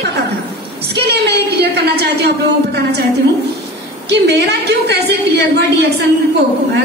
नहीं पता था इसके लिए मैं ये क्लियर करना चाहती हूँ, आप लोगों को बताना चाहती हूँ कि मेरा क्यों कैसे क्लियर हुआ डिएक्शन को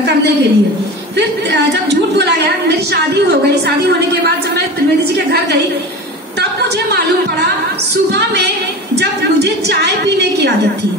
करने के लिए। फिर जब झूठ बोला गया, मेरी शादी हो गई, शादी होने के बाद जब मैं त्रिवेदी जी के घर गई, तब मुझे मालूम पड़ा, सुबह में जब मुझे चाय पीने की आदत थी,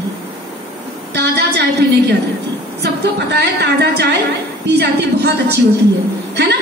ताज़ा चाय पीने की आदत थी। सबको पता है, ताज़ा चाय पी जाती बहुत अच्छी होती है। है ना?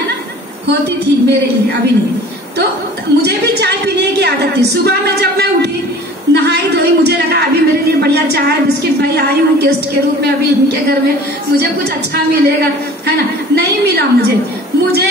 होती थी मेरे लिए, अभी नहीं। तो मुझे भी चाय पीने की आदत थी। सुबह में जब मैं उठी, नहाई धोई, मुझे लगा अभी मेरे लिए बढ़िया चाय बिस्किट भाई आई हूँ गेस्ट के रूप में अभी इनके घर में। मुझे कुछ अच्छा मिलेगा, है ना? नहीं मिला मुझे। मुझे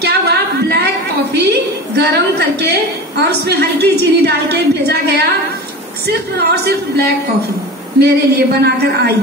क्या हुआ? ब्लैक कॉफ़ी गरम करके और उसमें हल्की चीनी डाल के भेजा गया। सिर्फ़ और सिर्फ़ ब्लैक कॉफ़ी मेरे लिए बनाकर आई।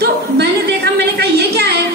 तो मैंने देखा, मैंने कहा, ये क्या है?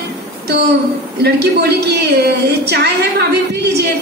तो लड़की बोली कि, ये चाय है, भाभी पी लीजिए।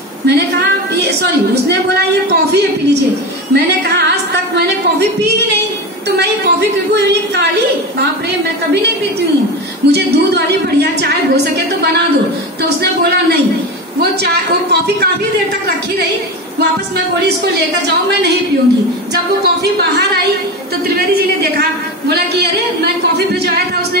मैंने कहा, ये सॉरी उसने बोला, ये कॉफ़ी है, पी लीजिए. मैंने कहा, आज तक मैंने कॉफ़ी पी ही नहीं तो मैं ये कॉफ़ी क्यों ये काली, बाप रे, मैं कभी नहीं पीती हूँ। मुझे दूध वाली बढ़िया चाय हो सके तो बना दो। तो उसने बोला, नहीं, वो चाय, वो कॉफ़ी काफ़ी देर तक रखी रही। वापस मैं बोली, इसको लेकर जाऊँ मैं नहीं पीऊँगी। जब वो कॉफ़ी बाहर आई तो त्रिवेदी जी ने देखा, बोला कि, अरे, मैं कॉफ़ी भिजवाया था, उसने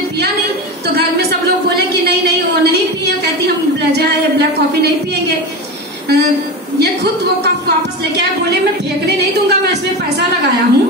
पिया नहीं। तो घर में सब लोग बोले कि, नहीं नहीं, वो नहीं पिया। कहती, हम जो है, ब्लैक कॉफ़ी नहीं पियेंगे। ये खुद वो कप वापस लेके आए? बोले, मैं फेंकने नहीं दूँगा, मैं इसमें पैसा लगाया हूँ।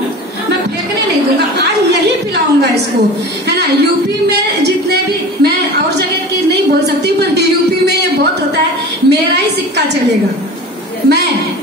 मैं फेंकने नहीं दूँगा। आज यही पिलाऊँगा इसको। है ना? यूपी में जितने भी, मैं और जगह की नहीं बोल सकती, पर यूपी में ये बहुत होता है, मेरा ही सिक्का चलेगा। मैं,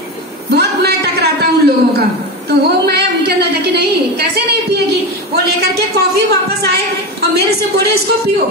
बहुत मैं टकराता हूँ लोगों का। तो वो मैं उनके अंदर देखी, नहीं, कैसे नहीं पिएगी? वो लेकर के कॉफ़ी वापस आए और मेरे से बोले, इसको पियो।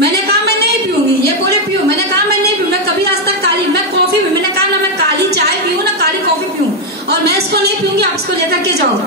मैंने कहा, मैं नहीं पीऊँगी। ये बोले, पियो। मैंने कहा मैं नहीं पीऊ मैं कभी आज तक काली मैं कॉफ़ी भी मैंने कहा ना मैं काली चाय पीऊ ना काली कॉफ़ी पीऊ और मैं इसको नहीं पीऊँगी आप इसको लेकर के जाओ।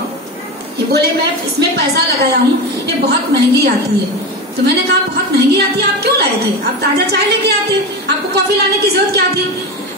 ये बोले, मैं इसमें पैसा लगाया हूँ, ये बहुत महँगी आती है। तो मैंने कहा, बहुत महँगी आती है? आप क्यों लाए थे? आप ताज़ा चाय लेके आते, आपको कॉफ़ी लाने की ज़रूरत क्या थी?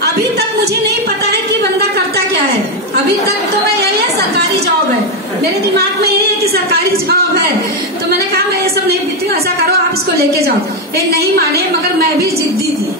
अभी तक मुझे नहीं पता है कि बंदा करता क्या है। अभी तक तो मैं यही है, सरकारी जॉब है। मेरे दिमाग में यही है कि सरकारी जॉब है। तो मैंने कहा, मैं ये सब नहीं पीती हूँ ऐसा करो, आप इसको लेके जाओ। ये नहीं माने, मगर मैं भी जिद्दी थी।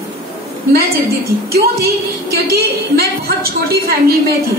मैं जिद्दी थी। क्यों थी? क्योंकि मैं बहुत छोटी फैमिली में थी,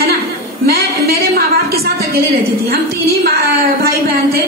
है ना? मैं मेरे माँ बाप के साथ अकेले रहती थी। हम तीन ही भाई बहन थे।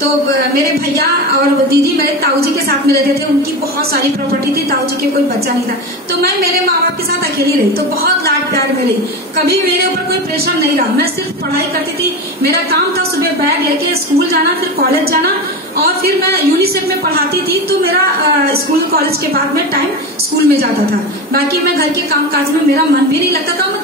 तो मेरे भैया और दीदी मेरे ताऊ जी के साथ में रहते थे। उनकी बहुत सारी प्रॉपर्टी थी। ताऊ जी के कोई बच्चा नहीं था। तो मैं मेरे माँ बाप के साथ अकेली रही। तो बहुत लाड प्यार में रही। कभी मेरे ऊपर कोई प्रेशर नहीं रहा। मैं सिर्फ़ पढ़ाई करती थी। मेरा काम था सुबह बैग लेके स्कूल जाना, फिर कॉलेज जाना और फिर मैं यूनिसेफ में पढ़ाती थी तो मेरा स्कूल कॉलेज के बाद में टाइम स्कूल में जाता था। बाकी मैं घर के काम काज में मेरा मन भी नहीं लगता था मैं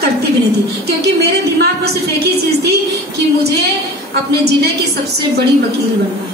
करती भी नहीं थी। क्योंकि मेरे दिमाग में सिर्फ़ एक ही चीज़ थी कि मुझे अपने ज़िले की सबसे बड़ी वकील बनना है।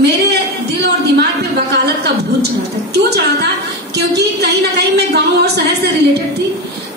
मेरे दिल और दिमाग पे वकालत का भूत चढ़ा था। क्यों चढ़ा था? क्योंकि कहीं ना कहीं मैं गाँव और शहर से रिलेटेड थी।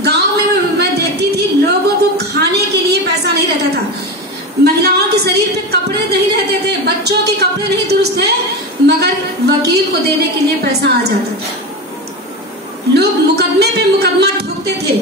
गाँव में मैं, मैं देखती थी लोगों को खाने के लिए पैसा नहीं रहता था। महिलाओं के शरीर पे कपड़े नहीं रहते थे, बच्चों के कपड़े नहीं दुरुस्त थे, मगर वकील को देने के लिए पैसा आ जाता था। लोग मुकदमे पे मुकदमा ठोकते थे,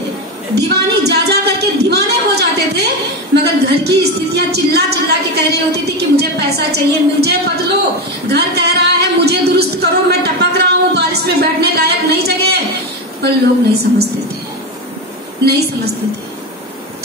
दीवानी जा जा करके दीवाने हो जाते थे, मगर घर की स्थितियाँ चिल्ला चिल्ला के कह रही होती थी कि मुझे पैसा चाहिए, मुझे बदलो, घर कह रहा है, मुझे दुरुस्त करो, मैं टपक रहा हूँ, बारिश में बैठने लायक नहीं जगह। पर लोग नहीं समझते थे, नहीं समझते थे।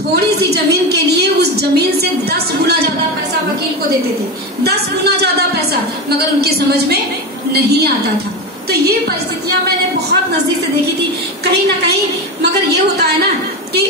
थोड़ी सी ज़मीन के लिए उस ज़मीन से दस गुना ज़्यादा पैसा वकील को देते थे। दस गुना ज़्यादा पैसा, मगर उनकी समझ में नहीं आता था। तो ये परिस्थितियाँ मैंने बहुत नज़दीक से देखी थी, कहीं ना कहीं, मगर ये होता है ना कि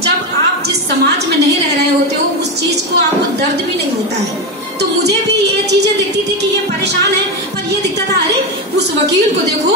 जब आप जिस समाज में नहीं रह रहे होते हो, उस चीज़ को आपको दर्द भी नहीं होता है। तो मुझे भी ये चीज़ें दिखती थी कि ये परेशान है, पर ये दिखता था, अरे, उस वकील को देखो,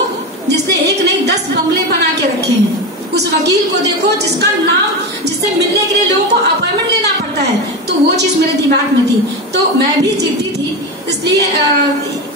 जिसने एक नहीं, दस बंगले बना के रखे हैं। उस वकील को देखो, जिसका नाम जिससे मिलने के लिए लोगों को अपॉइंटमेंट लेना पड़ता है। तो वो चीज़ मेरे दिमाग में थी। तो मैं भी जीती थी, इसलिए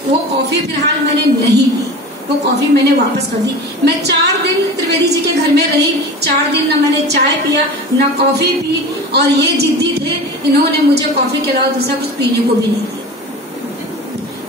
वो कॉफ़ी फ़िलहाल मैंने नहीं पी। वो कॉफ़ी मैंने वापस कर दी। मैं चार दिन त्रिवेदी जी के घर में रही। चार दिन न मैंने चाय पिया, न कॉफ़ी पी, और ये जिद्दी थे। इन्होंने मुझे कॉफ़ी के अलावा दूसरा कुछ पीने को भी नहीं दिया।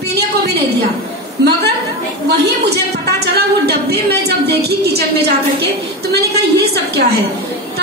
पीने को भी नहीं दिया। मगर वहीं मुझे पता चला, वो डब्बे में जब देखी किचन में जाकर के तो मैंने कहा, ये सब क्या है?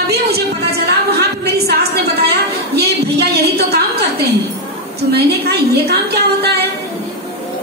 तभी मुझे पता चला, वहाँ पे मेरी सास ने बताया, ये भैया यही तो काम करते हैं। तो मैंने कहा, ये काम क्या होता है?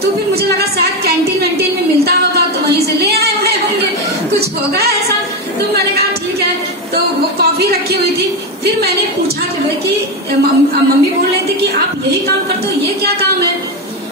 तो फिर मुझे लगा, शायद कैंटीन वैंटीन में मिलता होगा तो वहीं से ले आए हुए होंगे। कुछ होगा ऐसा? तो मैंने कहा, ठीक है। तो वो कॉफ़ी रखी हुई थी। फिर मैंने पूछा कि, भाई, कि मम्मी बोल रही थी कि आप यही काम करते हो? ये क्या काम है?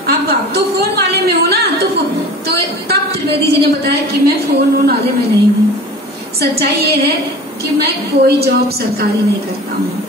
आप आप तो फ़ोन वाले में हो ना तो तो तब त्रिवेदी जी ने बताया कि मैं फ़ोन वोन वाले में नहीं हूँ। सच्चाई ये है कि मैं कोई जॉब सरकारी नहीं करता हूँ।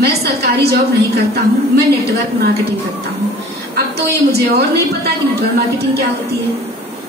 मैं सरकारी जॉब नहीं करता हूँ, मैं नेटवर्क मार्केटिंग करता हूँ। अब तो ये मुझे और नहीं पता कि नेटवर्क मार्केटिंग क्या होती है।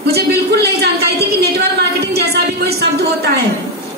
मुझे बिल्कुल नहीं जानकारी थी कि नेटवर्क मार्केटिंग जैसा भी कोई शब्द होता है।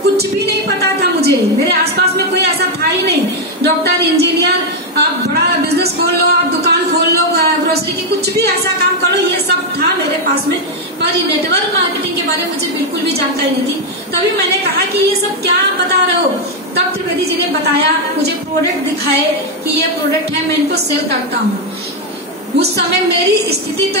कुछ भी नहीं पता था मुझे। मेरे आसपास में कोई ऐसा था ही नहीं। डॉक्टर इंजीनियर आप बड़ा बिज़नेस खोल लो, आप दुकान खोल लो ग्रोसरी की कुछ भी ऐसा काम करो ये सब था मेरे पास में। पर नेटवर्क मार्केटिंग के बारे में मुझे बिल्कुल भी जानकारी नहीं थी। तभी मैंने कहा कि ये सब क्या बता रहे हो? तब त्रिवेदी जी ने बताया मुझे प्रोडक्ट दिखाए कि ये प्रोडक्ट है मैं इनको सेल करता हूँ। उस समय मेरी स्थिति तो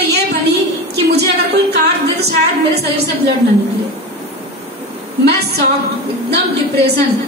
ये बनी कि मुझे अगर कोई काट दे तो शायद मेरे शरीर से ब्लड न निकले। मैं शॉक एकदम डिप्रेशन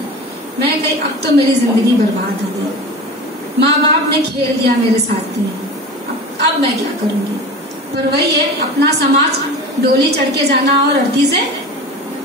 मैं कही अब तो मेरी ज़िंदगी बर्बाद हो गई। माँ बाप ने खेल दिया मेरे साथ में। अब, अब मैं क्या करूँगी? पर वही है अपना समाज डोली चढ़ के जाना और अर्थी से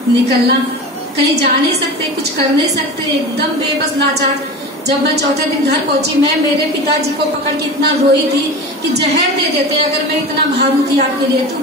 निकलना। कहीं जा नहीं सकते, कुछ कर नहीं सकते, एकदम बेबस लाचार। जब मैं चौथे दिन घर पहुँची, मैं मेरे पिताजी को पकड़ के इतना रोई थी कि जहर दे देते, अगर मैं इतना भारू थी आपके लिए तो।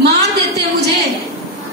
मार देते मुझे।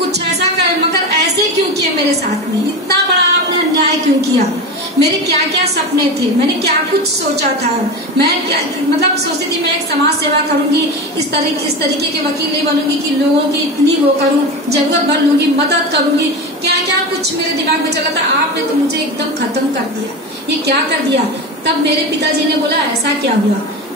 कुछ ऐसा कर, मगर ऐसे क्यों किए मेरे साथ में? इतना बड़ा आपने अन्याय क्यों किया? मेरे क्या क्या सपने थे? मैंने क्या कुछ सोचा था? मैं क्या मतलब सोचती थी, मैं एक समाज सेवा करूँगी, इस तरीके इस तरीके के वकील नहीं बनूँगी कि लोगों की इतनी वो करूँ, ज़रूरत बन लूँगी, मदद करूँगी। क्या क्या कुछ मेरे दिमाग में चला था? आपने तो मुझे एकदम खत्म कर दिया। ये क्या कर दिया? तब मेरे पिताजी ने बोला, ऐसा क्या हुआ?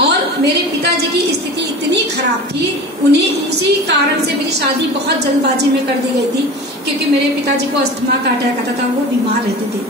और मेरे पिताजी की स्थिति इतनी खराब थी, उन्हें उसी कारण से मेरी शादी बहुत जल्दबाजी में कर दी गई थी, क्योंकि मेरे पिताजी को अस्थमा का अटैक आता था, वो बीमार रहते थे,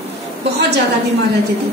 बहुत ज़्यादा बीमार रहते थे।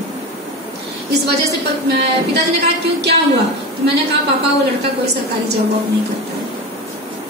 इस वजह से पिताजी ने कहा, क्यों, क्या हुआ? तो मैंने कहा, पापा, वो लड़का कोई सरकारी जॉब वॉब नहीं करता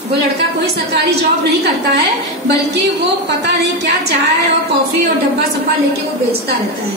वो लड़का कोई सरकारी जॉब नहीं करता है, बल्कि वो पता नहीं क्या चाय और कॉफ़ी और डब्बा सब्बा लेके वो बेचता रहता है।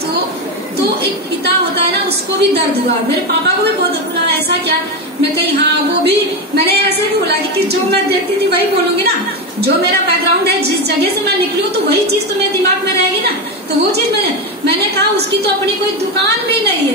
तो तो एक पिता होता है ना, उसको भी दर्द हुआ। मेरे पापा को भी बहुत बुरा ऐसा क्या? मैं कही हाँ वो भी, मैंने ऐसे भी बोला कि जो मैं देखती थी, वही बोलूँगी ना। जो मेरा बैकग्राउंड है, जिस जगह से मैं निकली हूँ तो वही चीज़ तो मेरे दिमाग में रहेगी ना। तो वो चीज़ मैंने मैंने कहा, उसकी तो अपनी कोई दुकान भी नहीं है।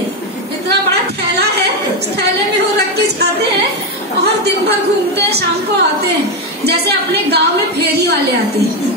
इतना बड़ा थैला है थैले में वो रख के जाते हैं और दिन भर घूमते हैं, शाम को आते हैं। जैसे अपने गाँव में फेरी वाले आते हैं।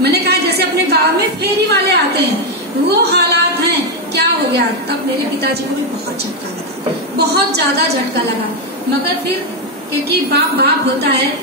मैंने कहा, जैसे अपने गाँव में फेरी वाले आते हैं वो हालात हैं। क्या हो गया? तब मेरे पिताजी को भी बहुत झटका लगा। बहुत ज़्यादा झटका लगा। मगर फिर, क्योंकि बाप बाप होता है,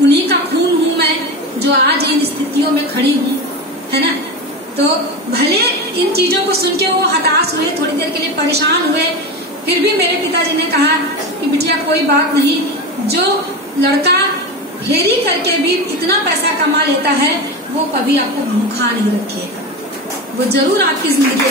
उन्हीं का खून हूँ मैं, जो आज इन स्थितियों में खड़ी हूँ, है ना? तो भले इन चीज़ों को सुन के वो हताश हुए, थोड़ी देर के लिए परेशान हुए, फिर भी मेरे पिताजी ने कहा कि, बिटिया, कोई बात नहीं। जो लड़का फेरी करके भी इतना पैसा कमा लेता है, वो कभी आपको भूखा नहीं रखेगा। वो ज़रूर आपकी ज़िंदगी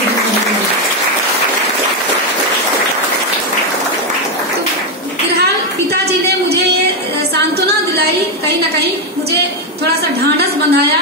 तो फ़िलहाल पिताजी ने मुझे ये सांत्वना दिलाई, कहीं ना कहीं मुझे थोड़ा सा ढांढस बंधाया,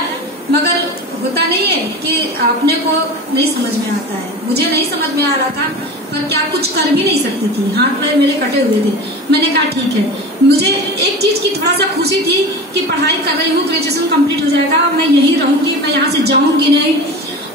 मगर होता नहीं है कि अपने को नहीं समझ में आता है। मुझे नहीं समझ में आ रहा था, पर क्या कुछ कर भी नहीं सकती थी। हाथ पैर मेरे कटे हुए थे। मैंने कहा, ठीक है। मुझे एक चीज़ की थोड़ा सा खुशी थी कि पढ़ाई कर रही हूँ, ग्रेजुएशन कंप्लीट हो जाएगा, मैं यही रहूँगी, मैं यहाँ से जाऊँगी नहीं।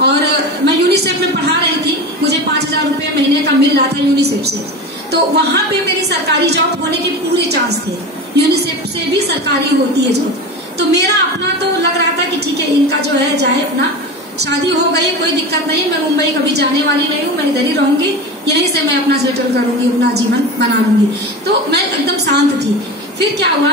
और मैं यूनिसेफ में पढ़ा रही थी, मुझे पाँच हज़ार रुपये महीने का मिल रहा था यूनिसेफ से। तो वहाँ पे मेरी सरकारी जॉब होने के पूरे चांस थे। यूनिसेफ से भी सरकारी होती है जॉब तो मेरा अपना तो लग रहा था कि ठीक है, इनका जो है, जाए अपना। शादी हो गई, कोई दिक्कत नहीं, मैं मुंबई कभी जाने वाली नहीं हूँ, मैं इधर ही रहूँगी। यहीं से मैं अपना सेटल करूँगी, अपना जीवन बना लूँगी तो मैं एकदम शांत थी। फिर क्या हुआ?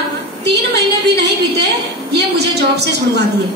तीन महीने भी नहीं बीते, ये मुझे जॉब से छुड़वा दिए।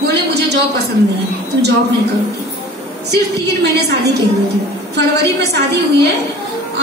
बोले, मुझे जॉब पसंद नहीं है। तुम जॉब नहीं करोगी। सिर्फ़ तीन महीने शादी के हुए थे। फरवरी में शादी हुई है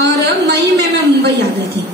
और मई में मैं मुंबई आ गई थी।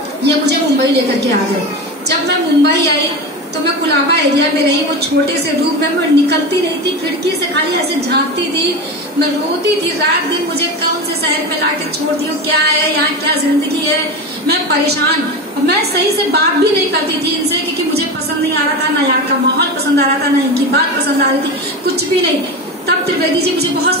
ये मुझे मुंबई लेकर के आ गए। जब मैं मुंबई आई तो मैं कुलाबा एरिया में रही, वो छोटे से रूप में मैं निकलती रही थी, खिड़की से खाली ऐसे झांकती थी। मैं रोती थी, रात दिन मुझे कौन से शहर में लाके छोड़ दी क्या है, यहाँ क्या ज़िंदगी है? मैं परेशान। मैं सही से बात भी नहीं करती थी इनसे, क्योंकि मुझे पसंद नहीं आ रहा था, ना यहाँ का माहौल पसंद आ रहा था, ना इनकी बात पसंद आ रही थी, कुछ भी नहीं। तब त्रिवेदी जी मुझे बहुत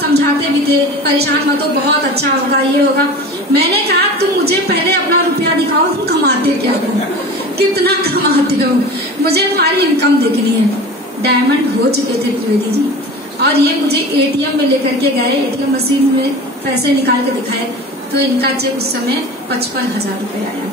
समझाते भी थे, परेशान मत हो, बहुत अच्छा होगा, ये होगा। मैंने कहा, तुम मुझे पहले अपना रुपया दिखाओ, तुम कमाते क्या हो? कितना कमाते हो? मुझे तुम्हारी इनकम देखनी है। डायमंड हो चुके थे त्रिवेदी जी। और ये मुझे एटीएम में लेकर के गए एटीएम मशीन में पैसे निकाल के दिखाए तो इनका चेक उस समय पचपन हज़ार रुपये आया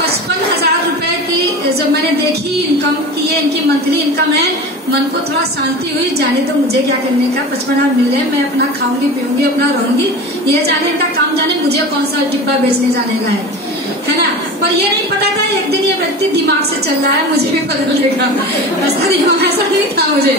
पचपन हज़ार रूपए की जब मैंने देखी इनकम की ये इनकी मंथली इनकम है, मन को थोड़ा शांति हुई, जाने तो मुझे क्या करने का, पचपन मिल, मैं अपना खाऊँगी, पीऊँगी, अपना रहूँगी। ये जाने इनका काम जाने, मुझे कौन सा डिब्बा बेचने जाने का है? है ना? पर ये नहीं पता था, एक दिन ये व्यक्ति दिमाग से चल रहा है, मुझे भी पता देगा ऐसा दिमाग ऐसा नहीं था मुझे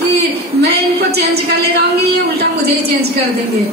कि मैं इनको चेंज कर ले जाऊँगी, ये उल्टा मुझे ही चेंज कर देंगे।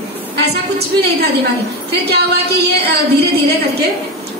ऐसा कुछ भी नहीं था दिमाग फिर क्या हुआ कि ये धीरे धीरे करके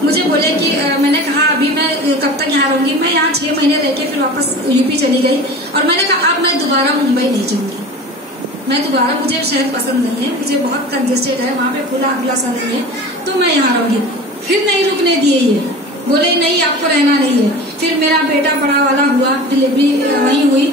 मुझे बोले कि मैंने कहा, अभी मैं कब तक यहाँ रहूँगी? मैं यहाँ छह महीने रह के फिर वापस यूपी चली गई और मैंने कहा, अब मैं दोबारा मुंबई नहीं जाऊँगी। मैं दोबारा, मुझे शहर पसंद नहीं है, मुझे बहुत कंजेस्टेड है, वहाँ पे खुला खुला सा नहीं है तो मैं यहाँ रहूँगी। फिर नहीं रुकने दिए ये। बोले, नहीं, आपको रहना नहीं है। फिर मेरा बेटा बड़ा वाला हुआ, डिलीवरी वहीं हुई,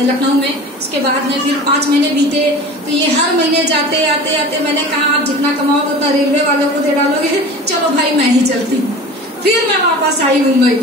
लखनऊ में। उसके बाद में फिर पाँच महीने बीते तो ये हर महीने जाते, आते आते मैंने कहा, आप जितना कमाओगे उतना रेलवे वालों को दे डालोगे। चलो भाई, मैं ही चलती फिर मैं वापस आई मुंबई।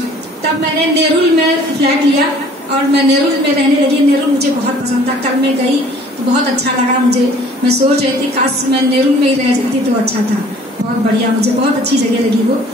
तब मैंने नेरुल में फ्लैट लिया और मैं नेरुल में रहने लगी। नेरुल मुझे बहुत पसंद था। कल मैं गई तो बहुत अच्छा लगा मुझे। मैं सोच रही थी, काश मैं नेरुल में ही रह जाती तो अच्छा था। बहुत बढ़िया, मुझे बहुत अच्छी जगह लगी वो।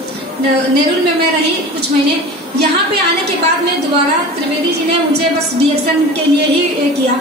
नेरुल में मैं रही कुछ महीने। यहाँ पे आने के बाद में दोबारा त्रिवेदी जी ने मुझे बस डीएक्शन के लिए ही किया।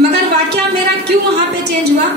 मगर वाक्य मेरा क्यों वहाँ पे चेंज हुआ?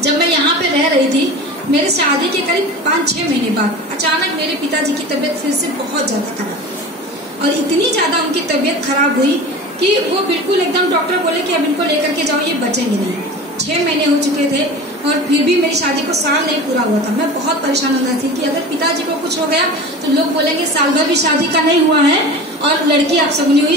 जब मैं यहाँ पे रह रही थी, मेरे शादी के करीब पाँच छह महीने बाद, अचानक मेरे पिताजी की तबीयत फिर से बहुत ज़्यादा खराब हुई और इतनी ज़्यादा उनकी तबीयत खराब हुई कि वो बिल्कुल एकदम डॉक्टर बोले कि अब इनको लेकर के जाओ, ये बचेंगे नहीं। छह महीने हो चुके थे और फिर भी मेरी शादी को साल नहीं पूरा हुआ था। मैं बहुत परेशान हो थी कि अगर पिताजी को कुछ हो गया तो लोग बोलेंगे, साल भर भी शादी का नहीं हुआ है और लड़की आप सबने हुई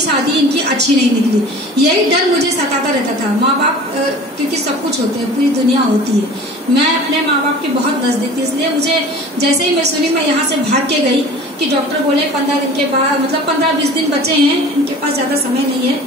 शादी, इनकी अच्छी नहीं निकली। यही डर मुझे सताता रहता था। माँ बाप क्योंकि सब कुछ होते हैं, पूरी दुनिया होती है। मैं अपने माँ बाप के बहुत नज़दीक थी इसलिए मुझे जैसे ही मैं सुनी, मैं यहाँ से भाग के गई कि डॉक्टर बोले, पंद्रह दिन के बाद मतलब पंद्रह बीस दिन बचे हैं, इनके पास ज़्यादा समय नहीं है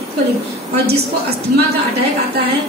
और जिसको अस्थमा का अटैक आता है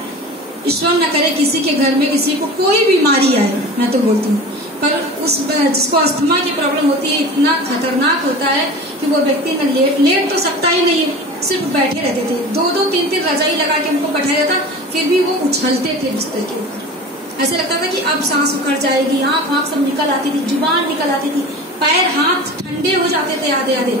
ईश्वर न करे किसी के घर में किसी को कोई बीमारी आए, मैं तो बोलती हूँ। पर उस जिसको अस्थमा की प्रॉब्लम होती है, इतना खतरनाक होता है कि वो व्यक्ति न लेट लेट तो सकता ही नहीं है, सिर्फ़ बैठे रहते थे। दो दो तीन तीन रजाई लगा के उनको बैठाया जाता, फिर भी वो उछलते थे बिस्तर के ऊपर। ऐसा लगता था कि अब सांस उखड़ जाएगी, आँख आँख सब निकल आती थी, ज़ुबान निकल आती थी, पैर हाथ ठंडे हो जाते थे आधे आधे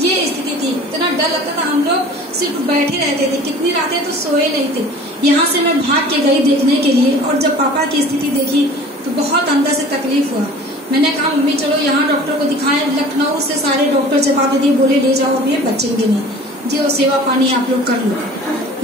ये स्थिति थी। इतना डर लगता था हम लोग सिर्फ़ बैठे रहते थे, कितनी रातें तो सोए नहीं थे। यहाँ से मैं भाग के गई देखने के लिए और जब पापा की स्थिति देखी तो बहुत अंदर से तकलीफ़ हुआ। मैंने कहा, मम्मी, चलो यहाँ डॉक्टर को दिखाएँ। लखनऊ से सारे डॉक्टर जवाब दिए, बोले, ले जाओ अब ये बचेंगे नहीं। जी वो सेवा पानी आप लोग कर लो।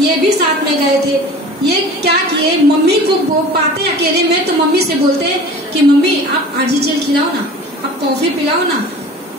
ये भी साथ में गए थे। ये क्या किए? मम्मी को पाते अकेले में तो मम्मी से बोलते कि, मम्मी, आप आजी जेल खिलाओ ना। आप कॉफ़ी पिलाओ ना।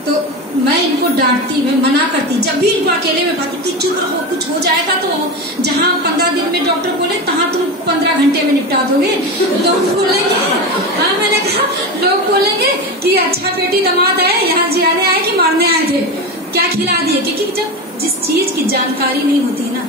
तो मैं इनको डांटती, मैं मना करती। जब भी इनको अकेले में पाती थी चुप रहो, कुछ हो जाएगा तो जहाँ पंद्रह दिन में डॉक्टर बोले, तहाँ तुम पंद्रह घंटे में निपटा दोगे। लोग बोलेंगे हाँ मैंने कहा, लोग बोलेंगे कि अच्छा बेटी दमाद आए यहाँ जियाने आए कि मारने आए थे। क्या खिला दिए? क्योंकि जब जिस चीज़ की जानकारी नहीं होती ना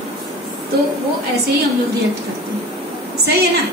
तो वो ऐसे ही हम लोग रिएक्ट करते हैं। सही है ना?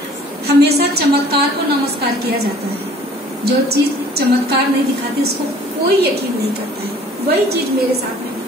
हमेशा चमत्कार को नमस्कार किया जाता है। जो चीज़ चमत्कार नहीं दिखाती, उसको कोई यकीन नहीं करता है। वही चीज़ मेरे साथ में था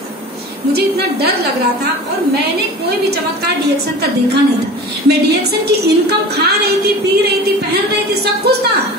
मुझे इतना डर लग रहा था और मैंने कोई भी चमत्कार डीएक्शन का देखा नहीं था। मैं डीएक्शन की इनकम खा रही थी, पी रही थी, पहन रही थी, सब कुछ था।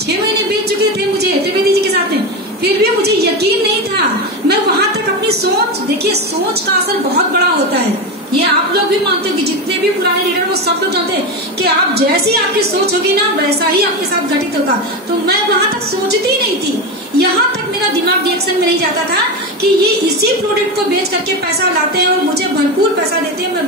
छह महीने बीत चुके थे मुझे, त्रिवेदी जी के साथ में। फिर भी मुझे यकीन नहीं था। मैं वहाँ तक अपनी सोच, देखिए, सोच का असर बहुत बड़ा होता है। ये आप लोग भी मानते हो कि जितने भी पुराने लीडर वो सब लोग जानते हैं कि आप जैसी आपकी सोच होगी ना, वैसा ही आपके साथ घटित होगा। तो मैं वहाँ तक सोचती नहीं थी। यहाँ तक मेरा दिमाग रिएक्शन में नहीं जाता था कि ये इसी प्रोडक्ट को बेच करके पैसा लाते हैं और मुझे भरपूर पैसा देते हैं, मैं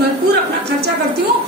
भरपूर अपना खर्चा करती हूँ।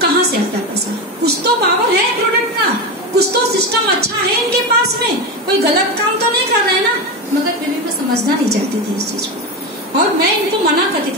कहाँ से आता है पैसा? कुछ तो पावर है प्रोडक्ट का। कुछ तो सिस्टम अच्छा है इनके पास में। कोई गलत काम तो नहीं कर रहे ना? मगर फिर भी मैं समझना नहीं चाहती थी इस चीज़ को। और मैं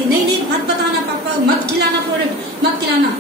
थी। नहीं नहीं, मत बताना, पापा, मत खिलाना प्रोडक्ट मत खिलाना।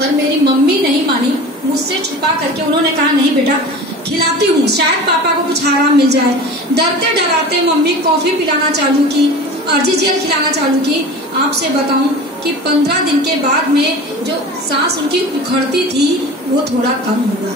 पर मेरी मम्मी नहीं मानी, मुझसे छुपा करके उन्होंने कहा, नहीं बेटा, खिलाती हूँ, शायद पापा को कुछ आराम मिल जाए। डरते डराते मम्मी कॉफ़ी पिलाना चालू की, अर्जी जेल खिलाना चालू की। आपसे बताऊँ कि पंद्रह दिन के बाद में जो सांस उनकी उखड़ती थी, वो थोड़ा कम हुआ।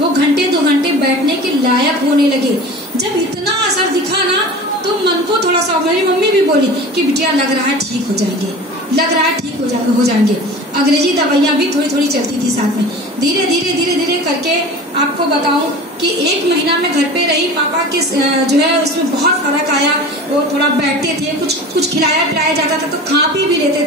वो घंटे, दो घंटे बैठने के लायक होने लगे। जब इतना असर दिखा ना तो मन को थोड़ा सा मेरी मम्मी भी बोली कि बिटिया, लग रहा है ठीक हो जाएँगे। लग रहा है ठीक हो जा, हो जाएँगे। अंग्रेज़ी दवाइयाँ भी थोड़ी थोड़ी चलती थी साथ में। धीरे धीरे धीरे धीरे करके आपको बताऊँ कि एक महीना में घर पे रही, पापा के जो है उसमें बहुत फ़र्क आया। वो थोड़ा बैठते थे, कुछ कुछ खिलाया, पिलाया जाता था तो खा पी भी लेते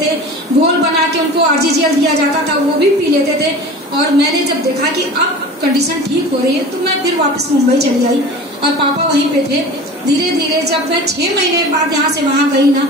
थे। घोल बना के उनको आरजीजीएल दिया जाता था, वो भी पी लेते थे। और मैंने जब देखा कि अब कंडीशन ठीक हो रही है तो मैं फिर वापस मुंबई चली आई। और पापा वहीं पे थे। धीरे धीरे जब मैं छह महीने बाद यहाँ से वहाँ गई ना,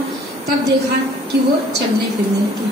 तब देखा कि वो चलने फिरने लगे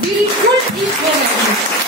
बिल्कुल ठीक हो गए थे।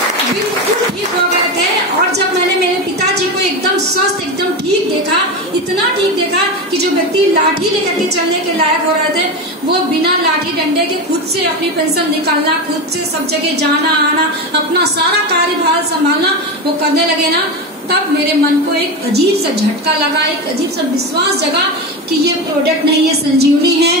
बिल्कुल ठीक हो गए थे और जब मैंने मेरे पिताजी को एकदम स्वस्थ, एकदम ठीक देखा, इतना ठीक देखा कि जो व्यक्ति लाठी लेकर के चलने के लायक हो रहे थे, वो बिना लाठी डंडे के खुद से अपनी पेंशन निकालना, खुद से सब जगह जाना, आना, अपना सारा कार्यभार संभालना, वो करने लगे ना तब मेरे मन को एक अजीब सा झटका लगा, एक अजीब सा विश्वास जगा कि ये प्रोडक्ट नहीं ये संजीवनी है।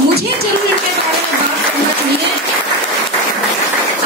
मुझे ज़रूर इनके बारे में बात करना चाहिए।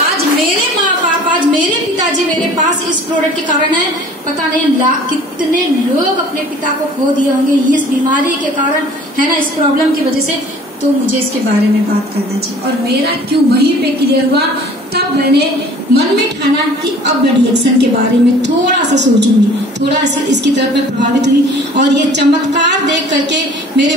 आज मेरे माँ बाप आज मेरे पिताजी मेरे पास इस प्रोडक्ट के कारण है। पता नहीं कितने लोग अपने पिता को खो दिए होंगे इस बीमारी के कारण, है ना, इस प्रॉब्लम की वजह से। तो मुझे इसके बारे में बात करना चाहिए। और मेरा क्यों वहीं पे क्लियर हुआ? तब मैंने मन में ठाना कि अब मैं रिएक्शन के बारे में थोड़ा सा सोचूँगी, थोड़ा सा इसकी तरफ़ मैं प्रभावित हुई और ये चमत्कार देख करके मेरे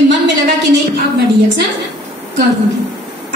मन में लगा कि नहीं, अब मैं रिएक्शन करूँगी।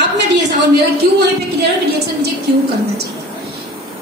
अब मैं रिएक्शन और मेरा क्यों वहीं पे क्लियर रिएक्शन मुझे क्यों करना चाहिए?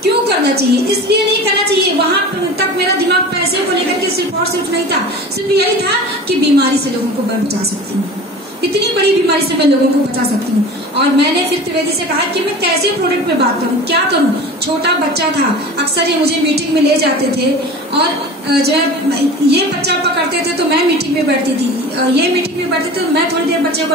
क्यों करना चाहिए? इसलिए नहीं करना चाहिए। वहाँ तक मेरा दिमाग पैसे को लेकर के सिर्फ़ और सिर्फ़ नहीं था। सिर्फ़ यही था कि बीमारी से लोगों को बचा सकती हूँ। इतनी बड़ी बीमारी से मैं लोगों को बचा सकती हूँ। और मैंने फिर त्रिवेदी से कहा कि मैं कैसे प्रोडक्ट पे बात करूँ? क्या करूँ? छोटा बच्चा था, अक्सर ये मुझे मीटिंग में ले जाते थे। और जो है ये बच्चा पकड़ते थे तो मैं मीटिंग में बैठती थी। ये मीटिंग में बैठती थी तो मैं थोड़ी देर बच्चे को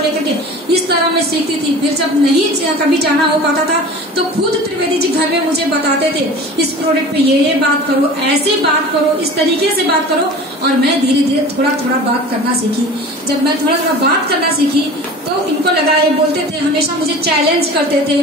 लेकर के इस तरह मैं सीखती थी। फिर जब नहीं कभी जाना हो पाता था तो खुद त्रिवेदी जी घर में मुझे बताते थे, इस प्रोडक्ट पे ये ये बात करो, ऐसे बात करो, इस तरीके से बात करो। और मैं धीरे धीरे थोड़ा थोड़ा बात करना सीखी। जब मैं थोड़ा थोड़ा बात करना सीखी तो इनको लगा, ये बोलते थे, हमेशा मुझे चैलेंज करते थे।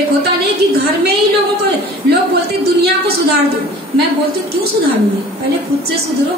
एक होता नहीं कि घर में ही लोगों को लोग बोलते दुनिया को सुधार दो। मैं बोलती हूँ, क्यों सुधारूँगी पहले खुद से सुधरो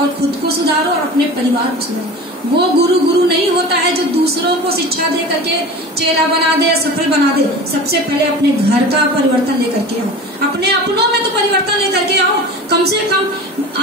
और खुद को सुधारो और अपने परिवार को सुधारो। वो गुरु गुरु नहीं होता है जो दूसरों को शिक्षा दे करके चेला बना दे, सफल बना दे। सबसे पहले अपने घर का परिवर्तन लेकर के आओ। अपने अपनों में तो परिवर्तन लेकर के आओ। कम से कम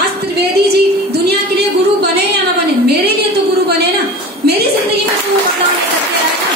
आज त्रिवेदी जी दुनिया के लिए गुरु बने या ना बने? मेरे लिए तो गुरु बने ना। मेरी ज़िंदगी में तो बदलाव नहीं करके आए ना।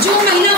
जो महिला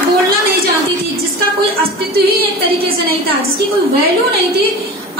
जानती थी, जिसका कोई अस्तित्व ही एक तरीके से नहीं था, जिसकी कोई वैल्यू नहीं थी,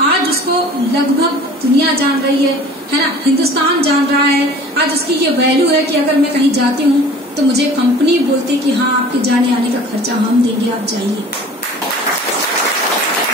आज उसको लगभग दुनिया जान रही है है ना? हिंदुस्तान जान रहा है, आज उसकी ये वैल्यू है कि अगर मैं कहीं जाती हूँ तो मुझे कंपनी बोलती कि हाँ आपके जाने आने का खर्चा हम देंगे, आप जाइए।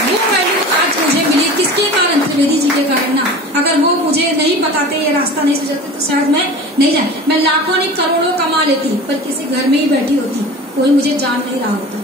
वो वैल्यू आज मुझे मिली, किसके कारण? त्रिवेदी जी के कारण ना। अगर वो मुझे नहीं बताते, ये रास्ता नहीं सुझाते तो शायद मैं नहीं जाए मैं लाखों नहीं, करोड़ों कमा लेती, पर किसी घर में ही बैठी होती, कोई मुझे जान नहीं रहा होता।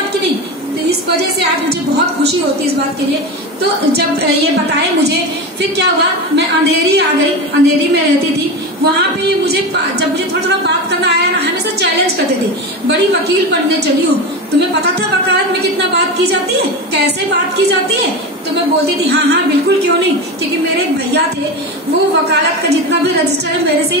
की नहीं तो इस वजह से आज मुझे बहुत खुशी होती है इस बात के लिए। तो जब ये बताए मुझे, फिर क्या हुआ? मैं अंधेरी आ गई, अंधेरी में रहती थी। वहाँ पे मुझे जब मुझे थोड़ा थोड़ा बात करना आया ना, हमेशा चैलेंज करते थे। बड़ी वकील बनने चली हो। तुम्हें पता था वकालत में कितना बात की जाती है? कैसे बात की जाती है? तो मैं बोलती थी हाँ हाँ बिल्कुल क्यों नहीं? क्योंकि मेरे एक भैया थे, वो वकालत का जितना भी रजिस्टर है, मेरे से ही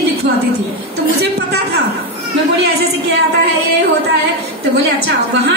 लिखवाती थी। तो मुझे पता था। मैं बोली ऐसे से क्या आता है, ये होता है। तो बोले अच्छा वहाँ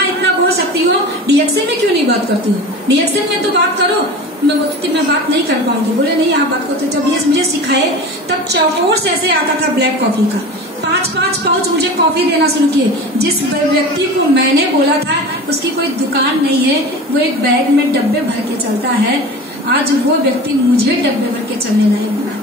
डीएक्सन में क्यों नहीं बात करती हो? डीएक्सन में तो बात करो। मैं बोलती थी, मैं बात नहीं कर पाऊँगी। बोले, नहीं, आप बात करते जब ये मुझे सिखाए, तब चौकोर से ऐसे आता था ब्लैक कॉफ़ी का। पाँच पाँच पाउच मुझे कॉफ़ी देना शुरू किए। जिस व्यक्ति को मैंने बोला था, उसकी कोई दुकान नहीं है। वो एक बैग में डब्बे भर के चलता है। आज वो व्यक्ति मुझे डब्बे भर के चलने लायक बना।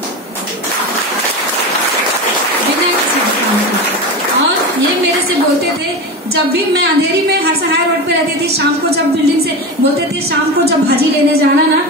और ये मेरे से बोलते थे जब भी मैं अंधेरी में हर सहाय रोड पे रहती थी, शाम को जब बिल्डिंग से बोलते थे, शाम को जब भाजी लेने जाना ना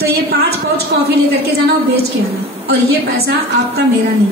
तो ये पाँच पाउच कॉफ़ी लेकर के जाना और बेच के आना। और ये पैसा आपका मेरा नहीं।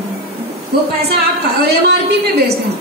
वो पैसा आपका, और एमआरपी पे बेचना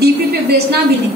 डीपी पे बेचना भी नहीं।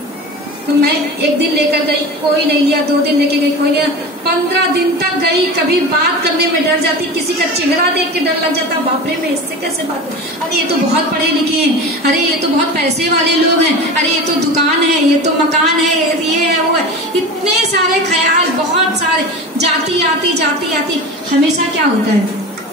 तो मैं एक दिन लेकर गई, कोई नहीं लिया, दो दिन लेके गई, कोई लिया। पंद्रह दिन तक गई, कभी बात करने में डर जाती, किसी का चेहरा देख के डर लग जाता, बापरे, में इससे कैसे बात अरे, ये तो बहुत पढ़े लिखे हैं। अरे, ये तो बहुत पैसे वाले लोग हैं। अरे, ये तो दुकान है, ये तो मकान है, ये है, वो है। इतने सारे ख्याल, बहुत सारे। जाती, आती जाती, आती। हमेशा क्या होता है?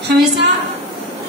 हमेशा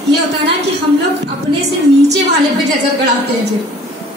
ये होता है ना कि हम लोग अपने से नीचे वाले पे नज़र गड़ाते हैं फिर।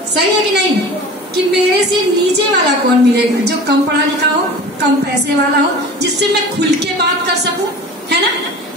सही है कि नहीं? कि मेरे से नीचे वाला कौन मिलेगा? जो कम पढ़ा लिखा हो, कम पैसे वाला हो, जिससे मैं खुल के बात कर सकूँ, है ना?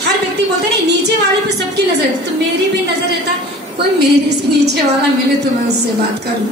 हर व्यक्ति बोलते नहीं नीचे वाले पे सबकी नज़र तो मेरी भी नज़र रहता कोई मेरे से नीचे वाला मिले तो मैं उससे बात करूँ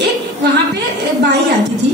एक वहाँ पे बाई आती थी,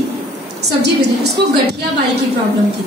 सब्ज़ी बेचने। उसको गठिया बाई की प्रॉब्लम थी।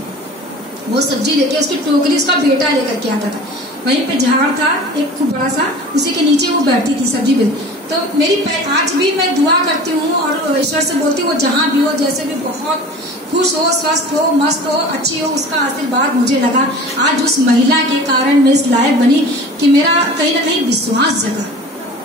वो सब्ज़ी लेके उसकी टोकरी, उसका बेटा लेकर के आता था। वहीं पे झाड़ था, एक खूब बड़ा सा, उसी के नीचे वो बैठती थी सब्ज़ी बेच तो मेरी आज भी मैं दुआ करती हूँ और ईश्वर से बोलती हूँ, वो जहाँ भी हो, जैसे भी बहुत खुश हो, स्वस्थ हो, मस्त हो, अच्छी हो, उसका आशीर्वाद मुझे लगा। आज उस महिला के कारण मैं इस लायक बनी कि मेरा कहीं ना कहीं विश्वास जगा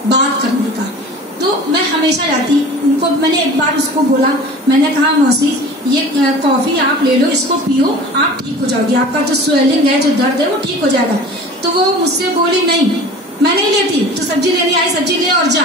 बात करने का। तो मैं हमेशा जाती, उनको मैंने एक बार उसको बोला, मैंने कहा, मौसी, ये कॉफ़ी आप ले लो, इसको पियो, आप ठीक हो जाओगी, आपका जो स्वेलिंग है, जो दर्द है, वो ठीक हो जाएगा। तो वो मुझसे बोली, नहीं मैं नहीं लेती तो सब्ज़ी लेने आई, सब्ज़ी ले और जा।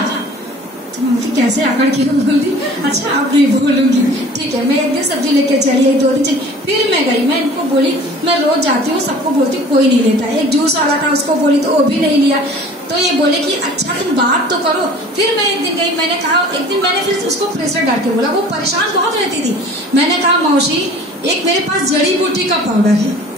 तो मुझे कैसे आकड़ के? बोल दी अच्छा आप नहीं बोलूँगी। ठीक है, मैं एक दिन सब्ज़ी लेके चली आई, दो दिन चली। फिर मैं गई, मैं इनको बोली, मैं रोज जाती हूँ, सबको बोलती हूँ, कोई नहीं लेता। एक जूस वाला था, उसको बोली तो वो भी नहीं लिया। तो ये बोले कि अच्छा तुम बात तो करो। फिर मैं एक दिन गई, मैंने कहा, एक दिन मैंने फिर उसको प्रेशर डाल के बोला। वो परेशान बहुत रहती थी। मैंने कहा, मौसी, एक मेरे पास जड़ी बूटी का पाउडर है।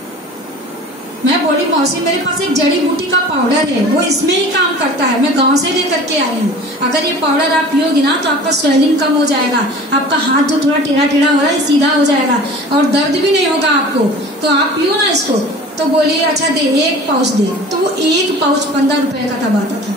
मैं बोली, मौसी, मेरे पास एक जड़ी बूटी का पाउडर है, वो इसमें ही काम करता है, मैं गाँव से लेकर के आई हूँ। अगर ये पाउडर आप पियोगे ना तो आपका स्वेलिंग कम हो जाएगा, आपका हाथ जो थोड़ा टेढ़ा टेढ़ा हो रहा है सीधा हो जाएगा, और दर्द भी नहीं होगा आपको। तो आप पियो ना इसको। तो बोली अच्छा दे, एक पाउच दे। तो वो एक पाउच पंद्रह रुपए का तब आता था।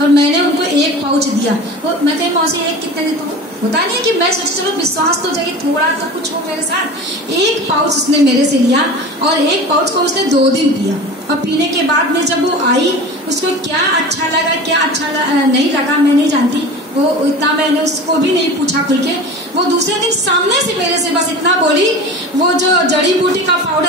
और मैंने उनको एक पाउच दिया। वो मैं कहीं मौसी एक कितने देता हूँ होता नहीं है कि मैं सोच चलो विश्वास तो जाएगी थोड़ा सा कुछ हो मेरे साथ। एक पाउच उसने मेरे से लिया और एक पाउच को उसने दो दिन पिया। और पीने के बाद में जब वो आई उसको क्या अच्छा लगा क्या अच्छा लगा, नहीं लगा मैं नहीं जानती। वो इतना मैंने उसको भी नहीं पूछा खुल के। वो दूसरे दिन सामने से मेरे से बस इतना बोली वो जो जड़ी बूटी का पाउडर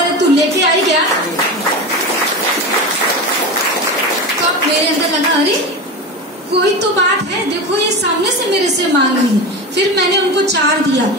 है तू लेके आई क्या? तो मेरे अंदर लगा अरे कोई तो बात है, देखो ये सामने से मेरे से मांग रही है। फिर मैंने उनको चार दिया।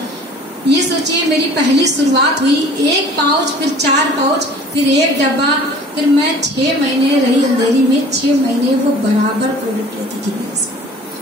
ये सोचिए, मेरी पहली शुरुआत हुई, एक पाउच, फिर चार पाउच, फिर एक डब्बा, फिर मैं छह महीने रही अंधेरी में, छह महीने वो बराबर प्रोडक्ट लेती थी मेरे से।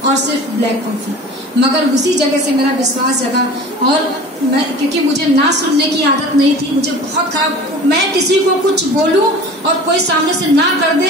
और सिर्फ़ ब्लैक कॉफ़ी मगर उसी जगह से मेरा विश्वास जगा। और मैं, क्योंकि मुझे ना सुनने की आदत नहीं थी, मुझे बहुत खराब मैं किसी को कुछ बोलूँ और कोई सामने से ना कर दे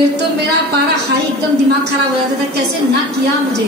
फिर तो मेरा पारा हाई एकदम दिमाग खराब हो जाता था, कैसे ना किया मुझे।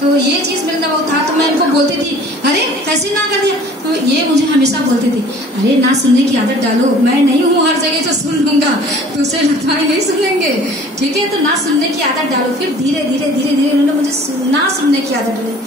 तो ये चीज़ मेरे अंदर था तो मैं इनको बोलती थी, अरे कैसे ना कर दिया। तो ये मुझे हमेशा बोलते थे, अरे, ना सुनने की आदत डालो, मैं नहीं हूँ हर जगह तो सुन लूँगा दूसरे लगता है नहीं सुनेंगे। ठीक है तो ना सुनने की आदत डालो। फिर धीरे धीरे धीरे धीरे उन्होंने मुझे ना सुनने की आदत डाली।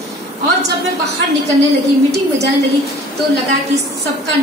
और जब मैं बाहर निकलने लगी, मीटिंग में जाने लगी तो लगा कि सबका